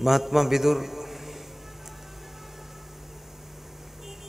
महात्मा विदुर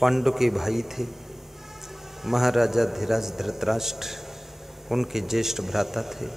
पांडु के भाई थे, महाराजा धीराज धृतराष्ट्र, उनके ज्येष्ठ भ्राता थे।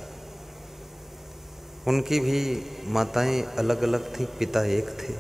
उनकी भी माताएँ अलग अलग थीं, पिता एक थे।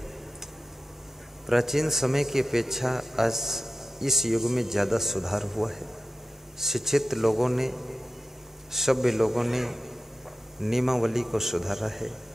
प्राचीन समय की अपेक्षा आज इस युग में ज़्यादा सुधार हुआ है। शिक्षित लोगों ने, सभ्य लोगों ने नियमावली को सुधारा है।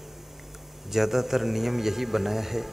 ज़्यादातर नियम यही बनाया है,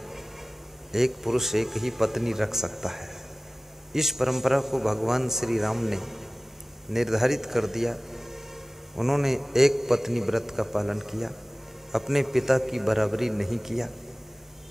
एक पुरुष एक ही पत्नी रख सकता है। इस परंपरा को भगवान श्री राम ने निर्धारित कर दिया। उन्होंने एक पत्नी व्रत का पालन किया, अपने पिता की बराबरी नहीं किया।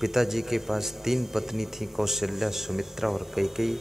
पिताजी के पास तीन पत्नी थी, कौशल्या, सुमित्रा और कई कई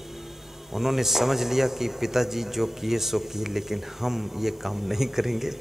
उन्होंने समझ लिया कि पिताजी जो किए सो किए, लेकिन हम ये काम नहीं करेंगे।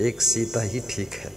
एक सीता ही ठीक है।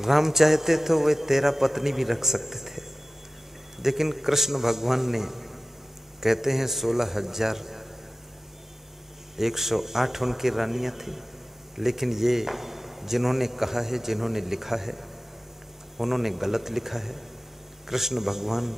राम चाहते तो वे तेरा पत्नी भी रख सकते थे। लेकिन कृष्ण भगवान ने कहते हैं, सोलह हज़ार एक सौ आठ उनकी रानियाँ थी। लेकिन ये जिन्होंने कहा है, जिन्होंने लिखा है, उन्होंने गलत लिखा है। कृष्ण भगवान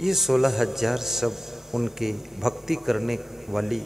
ये सोलह हज़ार सब उनकी भक्ति करने वाली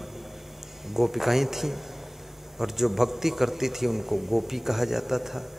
गोपिकाएँ थीं। और जो भक्ति करती थी उनको गोपी कहा जाता था।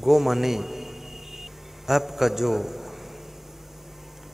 गो माने आपका जो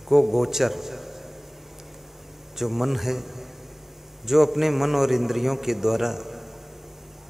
गो गोचर, जो मन है, जो अपने मन और इंद्रियों के द्वारा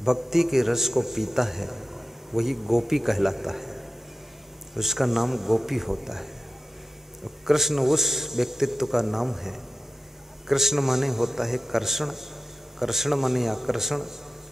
भक्ति के रस को पीता है, वही गोपी कहलाता है। उसका नाम गोपी होता है। कृष्ण उस व्यक्तित्व का नाम है। कृष्ण माने होता है कर्षण कर्षण माने आकर्षण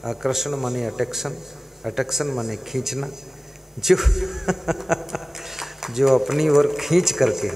आकर्षण माने अटेक्शन अटेक्शन माने खींचना। जो जो अपनी ओर खींच करके,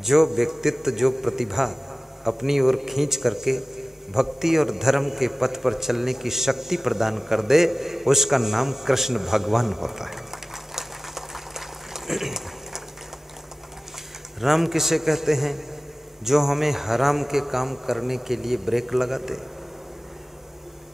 जो व्यक्तित्व, जो प्रतिभा अपनी ओर खींच करके भक्ति और धर्म के पथ पर चलने की शक्ति प्रदान कर दे, उसका नाम कृष्ण भगवान होता है। राम किसे कहते हैं? जो हमें हराम के काम करने के लिए ब्रेक लगाते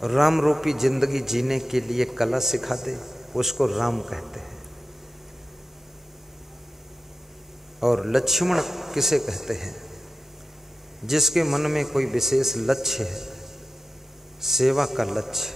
राम रूपी ज़िंदगी जीने के लिए कला सिखाते, उसको राम कहते हैं। और लक्ष्मण किसे कहते हैं? जिसके मन में कोई विशेष लक्ष्य है, सेवा का लक्ष्य।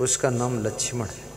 उसका नाम लक्ष्मण है।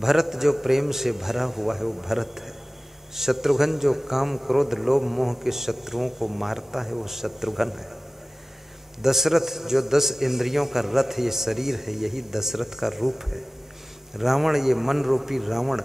भरत जो प्रेम से भरा हुआ है, वो भरत है। शत्रुघ्न जो काम, क्रोध, लोभ, मोह के शत्रुओं को मारता है, वो शत्रुघ्न है। दशरथ, जो दस इंद्रियों का रथ, ये शरीर है, यही दशरथ का रूप है। रावण, ये मन रूपी रावण,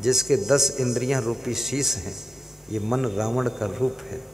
जिसके दस इंद्रियाँ रूपी शीश हैं, ये मन रावण का रूप है।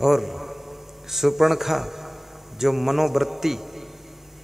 और सुपर्णखा, जो मनोवृत्ति,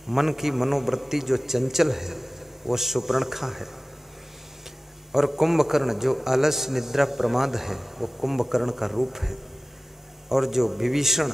मन की मनोवृत्ति जो चंचल है, वो सुपर्णखा है। और कुंभकर्ण, जो आलस निद्रा प्रमाद है, वो कुंभकर्ण का रूप है। और जो विभीषण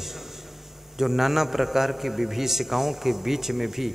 जो नाना प्रकार की विभीषिकाओं के बीच में भी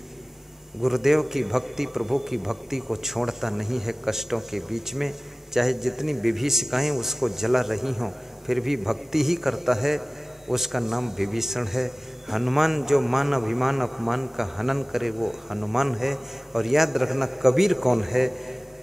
गुरुदेव की भक्ति, प्रभु की भक्ति को छोड़ता नहीं है, कष्टों के बीच में, चाहे जितनी विभीषिकाएँ उसको जला रही हों, फिर भी भक्ति ही करता है। उसका नाम विभीषण है। हनुमान जो मान अभिमान अपमान का हनन करे, वो हनुमान है। और याद रखना कबीर कौन है?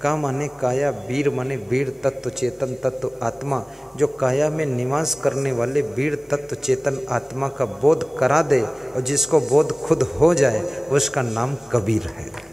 का माने काया, वीर माने वीर तत्व, चेतन तत्व, आत्मा, जो काया में निवास करने वाले वीर तत्व, चेतन आत्मा का बोध करा दे और जिसको बोध खुद हो जाए, उसका नाम कबीर है।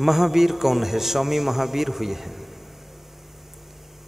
महावीर कौन है? स्वामी महावीर हुए हैं।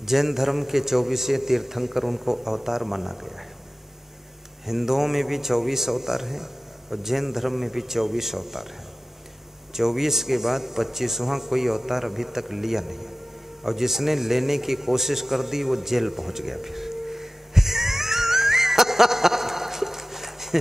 जैन धर्म के चौबीसवें तीर्थंकर उनको अवतार माना गया है। हिंदुओं में भी चौबीस अवतार हैं। और जैन धर्म में भी चौबीस अवतार हैं। चौबीस के बाद पच्चीसवां कोई अवतार अभी तक लिया नहीं और जिसने लेने की कोशिश कर दी, वो जेल पहुँच गया फिर।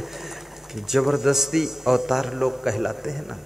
ज़बरदस्ती अवतार लोग कहलाते हैं ना।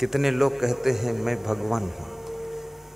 कितने लोग कहते हैं, मैं भगवान हूँ,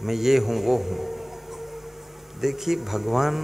मैं ये हूँ, वो हूँ। देखिए, भगवान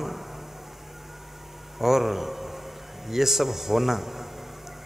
और ये सब होना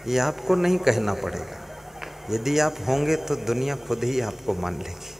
ये आपको नहीं कहना पड़ेगा। यदि आप होंगे तो दुनिया खुद ही आपको मान लेगी।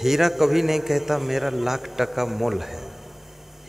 हीरा कभी नहीं कहता, मेरा लाख टका मोल है।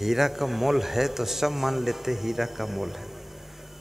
हीरा का मोल है तो सब मान लेते, हीरा का मोल है।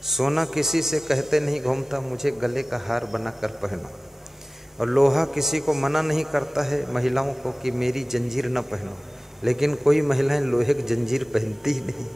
सोना किसी से कहते नहीं, घूमता, मुझे गले का हार बना कर पहनो। और लोहा किसी को मना नहीं करता है, महिलाओं को कि मेरी जंजीर न पहनो। लेकिन कोई महिलाएँ लोहे की जंजीर पहनती ही नहीं।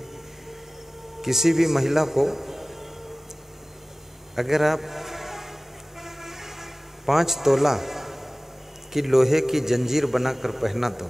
किसी भी महिला को अगर आप पाँच तोला की लोहे की जंजीर बनाकर पहना दो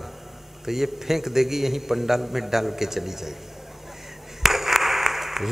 तो ये फेंक देगी, यहीं पंडाल में डाल के चली जाएगी।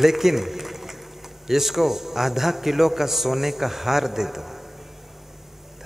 लेकिन इसको आधा किलो का सोने का हार दे दो।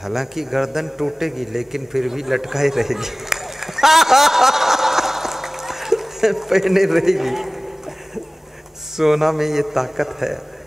हालाँकि गर्दन टूटेगी, लेकिन फिर भी लटकाई रहेगी। पहने रहेगी। सोना में ये ताकत है।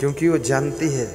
क्योंकि वो जानती है,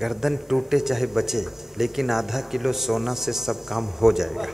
गर्दन टूटे चाहे बचे, लेकिन आधा किलो सोना से सब काम हो जाएगा।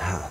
हाँ।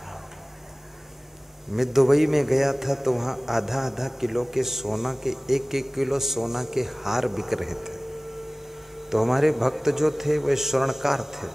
मैं दुबई में गया था तो वहाँ आधा आधा किलो के सोना के एक एक किलो सोना के हार बिक रहे थे। तो हमारे भक्त जो थे, वे स्वर्णकार थे।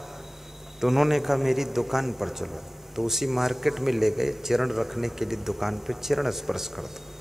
तो उन्होंने कहा, मेरी दुकान पर चलो। तो उसी मार्केट में ले गए, चरण रखने के लिए दुकान पर चरण स्पर्श कर दो।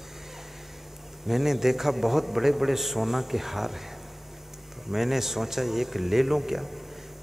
मैंने देखा बहुत बड़े बड़े सोना के हार हैं। तो मैंने सोचा, एक ले लूँ क्या?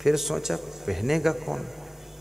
फिर सोचा, पहनेगा कौन?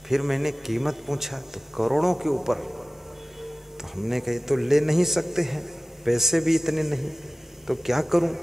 फिर मैंने कीमत पूछा तो करोड़ों के ऊपर? तो हमने कही तो ले नहीं सकते हैं, पैसे भी इतने नहीं तो क्या करूँ?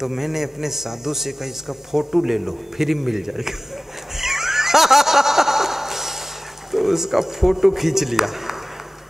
तो मैंने अपने साधु से कहा, इसका फ़ोटो ले लो, फ्री मिल जाएगा। तो उसका फ़ोटो खींच लिया,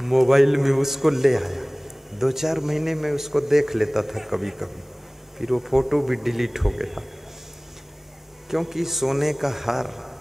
मोबाइल में उसको ले आया। दो चार महीने में उसको देख लेता था कभी कभी फिर वो फ़ोटो भी डिलीट हो गया। क्योंकि सोने का हार,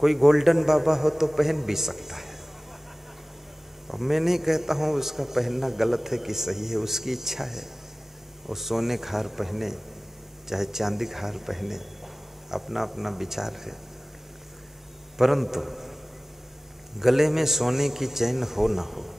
कोई गोल्डन बाबा हो तो पहन भी सकता है। और मैं नहीं कहता हूँ उसका पहनना गलत है कि सही है, उसकी इच्छा है। वो सोने का हार पहने, चाहे चांदी का हार पहने अपना अपना विचार है। परंतु गले में सोने की चैन हो ना हो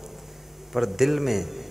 पर दिल में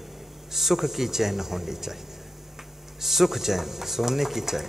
सुख की चैन होनी चाहिए। सुख चैन, सोने की चैन।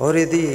और यदि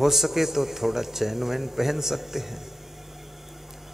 हो सके तो थोड़ा चैन वैन पहन सकते हैं।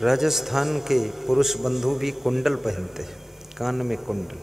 राजस्थान के पुरुष बंधु भी कुंडल पहनते हैं। कान में कुंडल,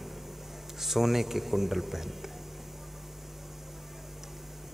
सोने के कुंडल पहनते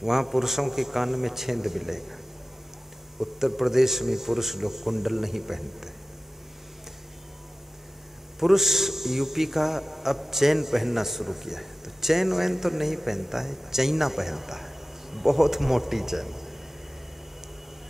वहाँ पुरुषों के कान में छेद मिलेगा। उत्तर प्रदेश में पुरुष लोग कुंडल नहीं पहनते। पुरुष यूपी का अब चैन पहनना शुरू किया है। तो चैन वैन तो नहीं पहनता है, चैना पहनता है। बहुत मोटी चैन।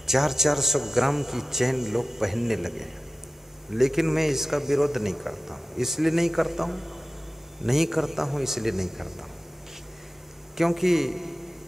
चार चार सौ ग्राम की चैन लोग पहनने लगे हैं। लेकिन मैं इसका विरोध नहीं करता हूँ। इसलिए नहीं करता हूँ, नहीं करता हूँ, इसलिए नहीं करता हूँ। क्योंकि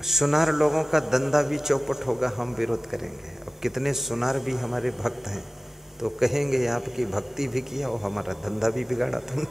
सुनार लोगों का धंधा भी चौपट होगा, हम विरोध करेंगे। और कितने सुनार भी हमारे भक्त हैं तो कहेंगे, आपकी भक्ति भी किया और हमारा धंधा भी बिगाड़ा तुमने।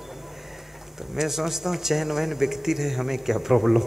तो मैं सोचता हूँ चैन वहन बिकती रहे, हमें क्या प्रॉब्लम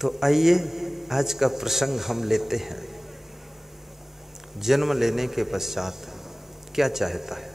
तो आइए, आज का प्रसंग हम लेते हैं। जन्म लेने के पश्चात क्या चाहता है?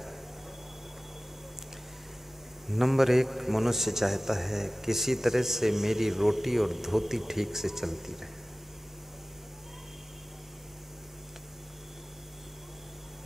नंबर एक, मनुष्य चाहता है किसी तरह से मेरी रोटी और धोती ठीक से चलती रहे।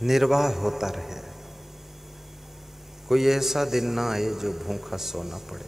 निर्वाह होता रहे। कोई ऐसा दिन ना आए जो भूखा सोना पड़े,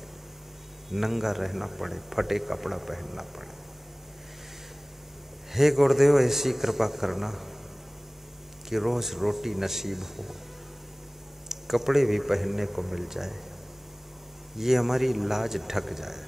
नंगा रहना पड़े, फटे कपड़ा पहनना पड़े। हे गुरुदेव, ऐसी कृपा करना कि रोज रोटी नसीब हो, कपड़े भी पहनने को मिल जाए। ये हमारी लाज ढक जाए,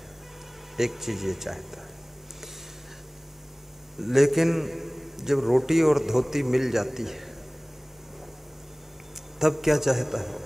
एक चीज़ ये चाहता है। लेकिन जब रोटी और धोती मिल जाती है तब क्या चाहता है?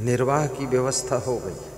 निर्वाह की व्यवस्था हो गई।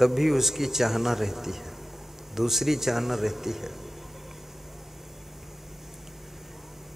तब भी उसकी चाहना रहती है। दूसरी चाहना रहती है।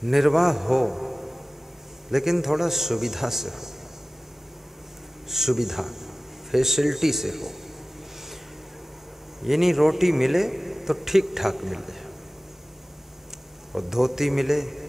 निर्वाह हो, लेकिन थोड़ा सुविधा से हो। सुविधा फैसिलिटी से हो। यानी रोटी मिले तो ठीक ठाक मिले। और धोती मिले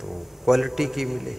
तो क्वालिटी की मिले।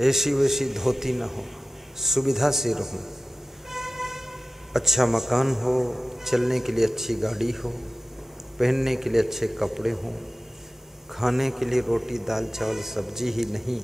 ऐसी वैसी धोती ना हो, सुविधा से रहूँ। अच्छा मकान हो, चलने के लिए अच्छी गाड़ी हो, पहनने के लिए अच्छे कपड़े हों, खाने के लिए रोटी, दाल, चावल, सब्ज़ी ही नहीं,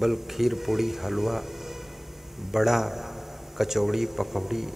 बल खीर, पूड़ी, हलवा, बड़ा, कचौड़ी, पकौड़ी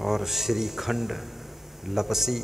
और श्रीखंड, लपसी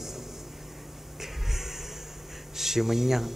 सिमैया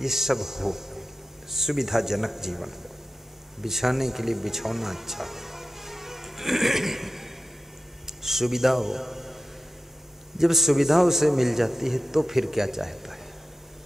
ये सब हो। सुविधाजनक जीवन हो। बिछाने के लिए बिछौना अच्छा। हो सुविधा हो। जब सुविधा उसे मिल जाती है तो फिर क्या चाहता है?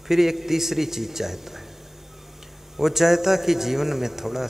फिर एक तीसरी चीज़ चाहता है। वो चाहता कि जीवन में थोड़ा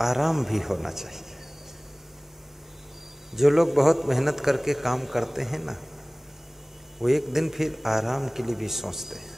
आराम भी होना चाहिए। जो लोग बहुत मेहनत करके काम करते हैं ना वो एक दिन फिर आराम के लिए भी सोचते हैं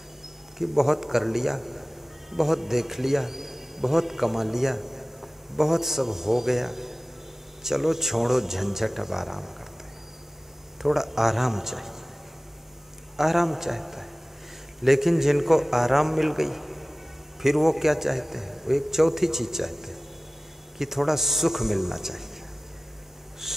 कि बहुत कर लिया, बहुत देख लिया, बहुत कमा लिया, बहुत सब हो गया। चलो छोड़ो झंझट, अब आराम करते हैं। थोड़ा आराम चाहिए, आराम चाहता है। लेकिन जिनको आराम मिल गई, फिर वो क्या चाहते हैं? वो एक चौथी चीज़ चाहते हैं कि थोड़ा सुख मिलना चाहिए।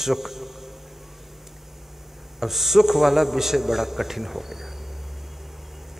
सुख। अब सुख वाला विषय बड़ा कठिन हो गया।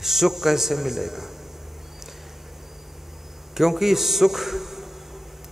सुख कैसे मिलेगा? क्योंकि सुख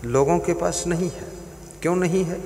लोगों के पास नहीं है। क्यों नहीं है?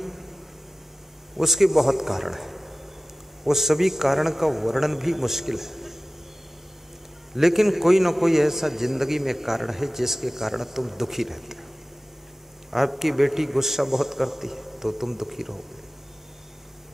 उसके बहुत कारण है। वो सभी कारण का वर्णन भी मुश्किल है। लेकिन कोई ना कोई ऐसा ज़िंदगी में कारण है जिसके कारण तुम दुखी रहते हो। आपकी बेटी गुस्सा बहुत करती है तो तुम दुखी रहोगे।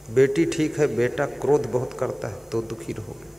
बेटी ठीक है, बेटा क्रोध बहुत करता है तो दुखी रहोगे।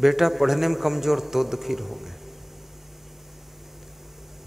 बेटा पढ़ने में कमज़ोर तो दुखी रहोगे।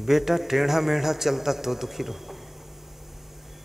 बेटा टेढ़ा मेढ़ा चलता तो दुखी रहो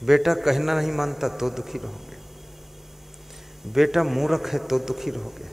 बेटा कहना नहीं मानता तो दुखी रहोगे। बेटा मूर्ख है तो दुखी रहोगे।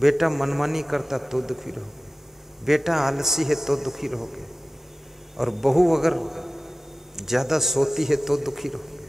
बेटा मनमानी करता तो दुखी रहोगे। बेटा आलसी है तो दुखी रहोगे। और बहू अगर ज़्यादा सोती है तो दुखी रहोगे।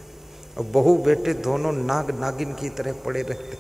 और बहू बेटे दोनों नाग नागिन की तरह पड़े रहते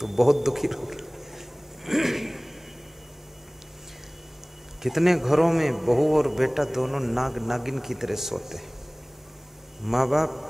तो बहुत दुखी रहोगे कितने घरों में बहू और बेटा दोनों नाग नागिन की तरह सोते हैं। माँ बाप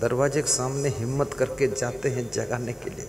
दरवाजे के सामने हिम्मत करके जाते हैं जगाने के लिए,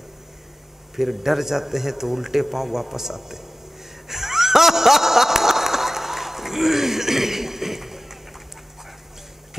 फिर डर जाते हैं तो उल्टे पाँव वापस आते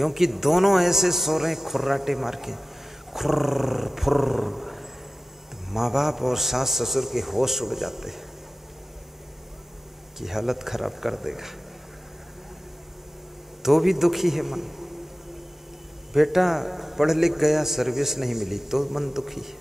क्योंकि दोनों ऐसे सो रहे खुर्राटे मार के। खुर्र, फुर्र। माँ बाप और सास ससुर के होश उड़ जाते हैं की हालत खराब कर देगा। तो भी दुखी है मन। बेटा पढ़ लिख गया, सर्विस नहीं मिली तो मन दुखी है।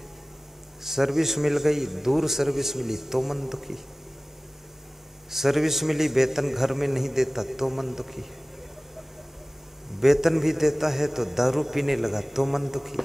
सर्विस मिल गई, दूर सर्विस मिली तो मन दुखी सर्विस मिली, वेतन घर में नहीं देता तो मन दुखी है। वेतन भी देता है तो दारू पीने लगा तो मन दुखी।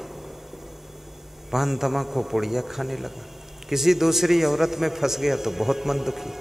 पान तमाकू पुड़िया खाने लगा। किसी दूसरी औरत में फंस गया तो बहुत मन दुखी।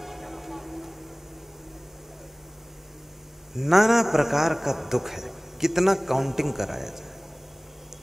नाना प्रकार का दुख है, कितना काउंटिंग कराया जाए।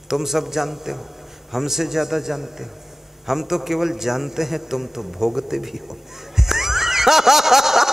तुम सब जानते हो, हमसे ज़्यादा जानते हो। हम तो केवल जानते हैं, तुम तो भोगते भी हो।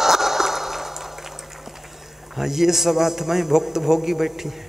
हाँ ये सब आत्माएँ भुक्त भोगी बैठी हैं।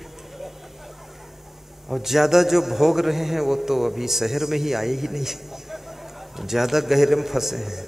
और ज़्यादा जो भोग रहे हैं, वो तो अभी शहर में ही आए ही नहीं। ज़्यादा गहरे में फंसे हैं।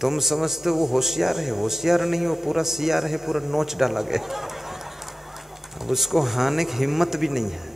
तुम समझते वो होशियार है। होशियार नहीं, वो पूरा सियार है, पूरा नोच डाला गया अब उसको हाने की हिम्मत भी नहीं है।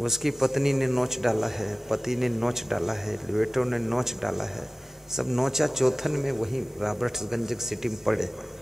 उसकी पत्नी ने नोच डाला है, पति ने नोच डाला है, बेटों ने नोच डाला है। सब नोचा चौथन में वही रॉबर्ट्सगंज सिटी में पड़े।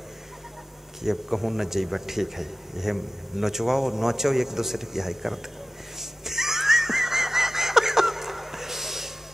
कि अब कहूँ न जेबा ठीक है। यह नोचवाओ, नोचो, एक दूसरे की हाई करते।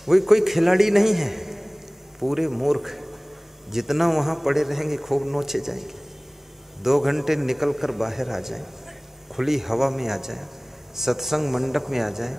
वही कोई खिलाड़ी नहीं है। पूरे मूर्ख, जितना वहाँ पड़े रहेंगे, खूब नोचे जाएँगे। दो घंटे निकल कर बाहर आ जाए, खुली हवा में आ जाए, सत्संग मंडप में आ जाए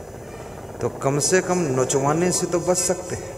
तो कम से कम नोचवाने से तो बच सकते हैं।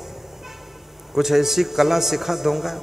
कुछ ऐसी कला सिखा दूँगा,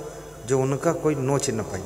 जो उनका कोई नोच न पाए।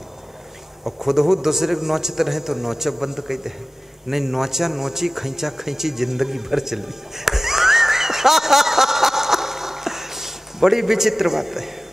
और खुद हो दूसरे को नोचते रहे तो नोचा बंद कहते हैं, नहीं, नोचा, नोची, खैचा, खैची, ज़िंदगी भर चली। बड़ी विचित्र बात है।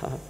हाँ।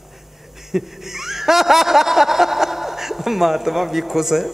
महात्मा भी खुश है।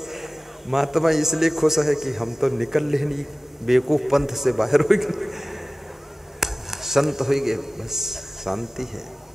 महात्मा इसलिए खुश है कि हम तो निकल ले नहीं, बेवकूफ़ पंथ से बाहर हो गए। संत हो गए, बस शांति है।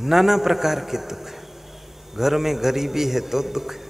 नाना प्रकार के दुख है। घर में गरीबी है तो दुख है।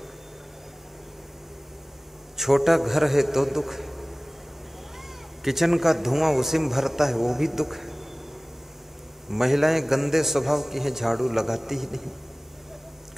छोटा घर है तो दुख है। किचन का धुआँ उसी में भरता है, वो भी दुख है। महिलाएँ गंदे स्वभाव की हैं, झाड़ू लगाती ही नहीं।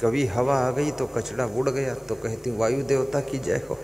कभी हवा आ गई तो कचड़ा उड़ गया तो कहती वायु देवता की जय हो।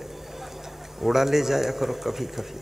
उड़ा ले जाया करो कभी कभी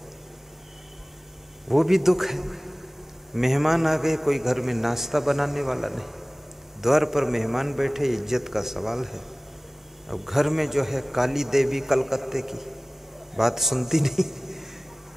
वो भी दुख है। मेहमान आ गए, कोई घर में नाश्ता बनाने वाला नहीं। द्वार पर मेहमान बैठे, इज़्ज़त का सवाल है। अब घर में जो है काली देवी कलकत्ते की, बात सुनती नहीं,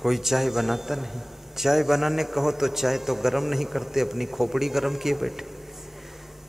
कोई चाय बनाता नहीं। चाय बनाने कहो तो चाय तो गर्म नहीं करते, अपनी खोपड़ी गर्म किए बैठे।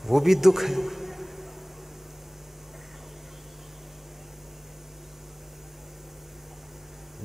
वो भी दुख है।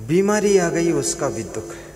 बीमारी आ गई, उसका भी दुख है।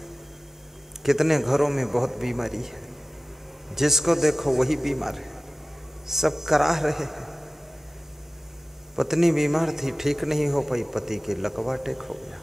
कितने घरों में बहुत बीमारी है। जिसको देखो वही बीमार है। सब कराह रहे हैं। पत्नी बीमार थी, ठीक नहीं हो पाई, पति के लकवा टेक हो गया।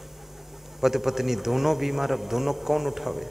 पति पत्नी दोनों बीमार, अब दोनों कौन उठावे?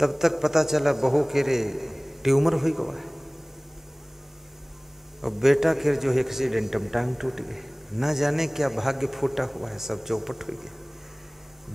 तब तक पता चला बहू के रे ट्यूमर हुई गवा है। और बेटा के जो एक्सीडेंटम टांग टूट गए। ना जाने क्या भाग्य फूटा हुआ है, सब चौपट हो गया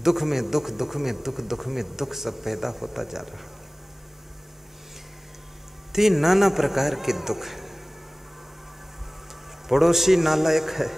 दुख में दुख दुख में दुख दुख में दुख सब पैदा होता जा रहा। तीन नाना प्रकार के दुख है। पड़ोसी नालायक है।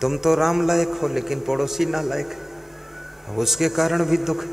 तुम तो राम लायक हो, लेकिन पड़ोसी नालायक है। उसके कारण भी दुख है।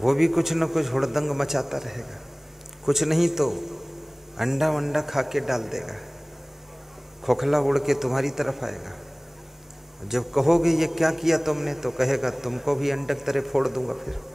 वो भी कुछ न कुछ हुड़दंग मचाता रहेगा। कुछ नहीं तो अंडा वंडा खा के डाल देगा। खोखला उड़ के तुम्हारी तरफ़ आएगा। जब कहोगे ये क्या किया तुमने तो कहेगा, तुमको भी अंडक तरह फोड़ दूँगा फिर।